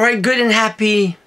Alright, good and happy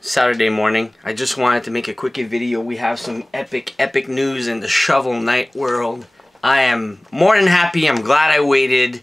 Saturday morning. I just wanted to make a quick video. We have some epic, epic news in the Shovel Knight world. I am more than happy. I'm glad I waited.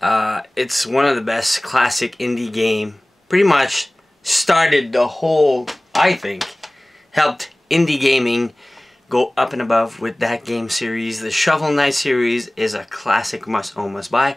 Uh, it's one of the best classic indie game. Pretty much started the whole, I think, helped indie gaming go up and above with that game series. The Shovel Knight series is a classic must own, must buy.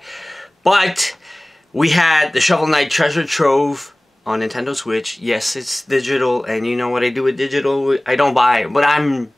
But we had the Shovel Knight Treasure Trove on Nintendo Switch. Yes, it's digital, and you know what I do with digital? I don't buy it, but I'm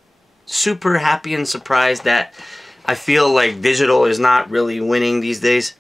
super happy and surprised that I feel like digital is not really winning these days.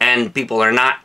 And people are not,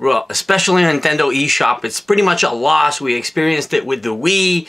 well, especially Nintendo eShop, it's pretty much a loss. We experienced it with the Wii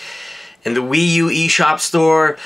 and the Wii U eShop store.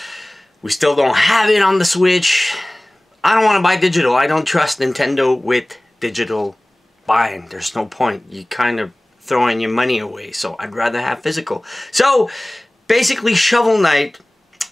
We still don't have it on the Switch. I don't want to buy digital. I don't trust Nintendo with digital buying. There's no point. You kind of throwing your money away. So I'd rather have physical. So basically Shovel Knight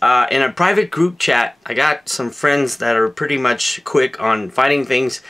uh, in a private group chat, I got some friends that are pretty much quick on finding things.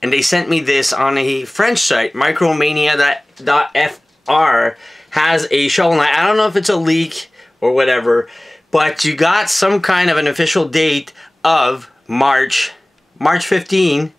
And they sent me this on a French site, micromania.fr has a Shovel Knight. I don't know if it's a leak or whatever, but you got some kind of an official date of March, March 15,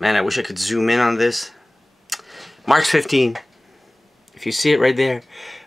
Man, I wish I could zoom in on this. March 15. If you see it right there.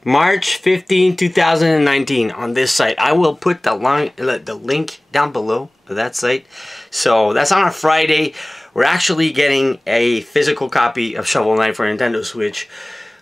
March 15, 2019 on this site. I will put the, line, uh, the link down below of that site. So that's on a Friday. We're actually getting a physical copy of Shovel Knight for Nintendo Switch,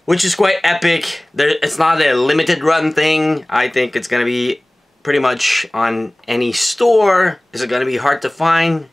which is quite epic. There, it's not a limited run thing. I think it's going to be pretty much on any store. Is it going to be hard to find?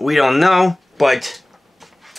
We don't know. But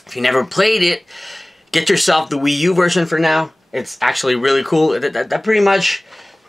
if you never played it, get yourself the Wii U version for now. It's actually really cool. That, that, that pretty much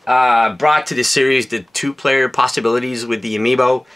uh, brought to the series the two-player possibilities with the Amiibo.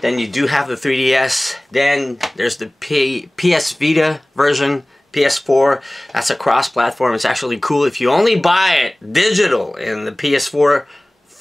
Then you do have the 3DS. Then there's the P PS Vita version, PS4. That's a cross-platform. It's actually cool. If you only buy it digital in the PS4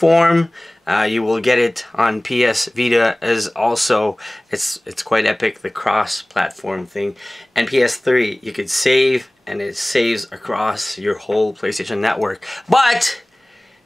form, uh, you will get it on PS Vita as also. It's it's quite epic the cross-platform thing, and PS3 you could save and it saves across your whole PlayStation network. But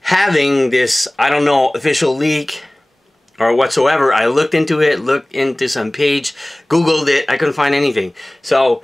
having this I don't know official leak or whatsoever, I looked into it, looked into some page, googled it, I couldn't find anything. So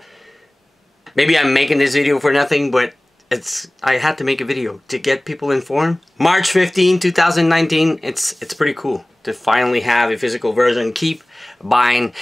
maybe I'm making this video for nothing, but it's I had to make a video to get people informed. March 15, 2019, it's it's pretty cool to finally have a physical version. Keep buying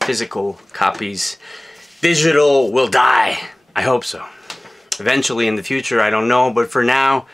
physical copies. Digital will die. I hope so. Eventually in the future, I don't know, but for now,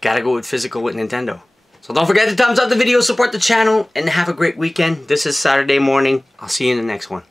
gotta go with physical with Nintendo. So don't forget to thumbs up the video, support the channel, and have a great weekend. This is Saturday morning. I'll see you in the next one.